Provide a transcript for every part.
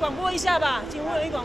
广播一下吧，请委员广。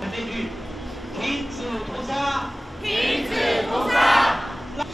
停止屠杀！停止屠杀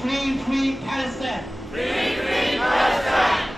！Free Free Palestine! Free Free Palestine!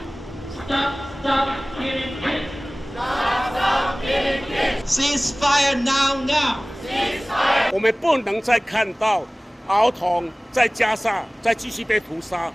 Stop Stop killing kids! Stop Stop killing kids! Ceasefire now now! Ceasefire! 我们不能再看到儿童在加沙再继续被屠杀，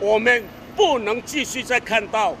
我们不能继续再看到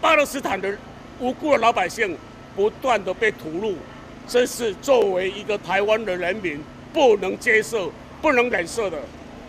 巴勒斯坦的无辜的老百姓不断的被屠戮。这是作为一个台湾的人民不能接受、不能忍受的。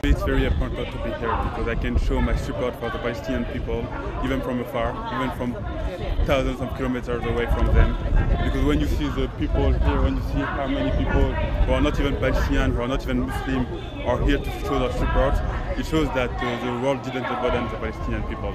It's very important to be here because I can show my support for the Palestinian people, even from afar, even from thousands of kilometers away from them. Because when you see the people here, when you see how many people who are not even Palestinian, who are not even Muslim, are here to show their support, it shows that uh, the world didn't abandon the Palestinian people.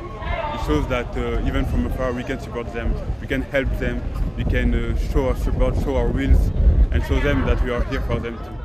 It shows that uh, even from afar we can support them, we can help them, we can uh, show our support, show our wills, and show them that we are here for them too.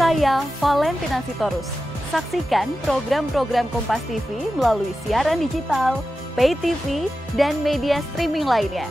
Saya Valentina Sitorus. Saksikan program-program Kompas TV melalui siaran digital, pay TV, dan media streaming lainnya.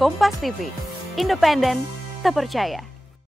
Kompas TV, independen, terpercaya.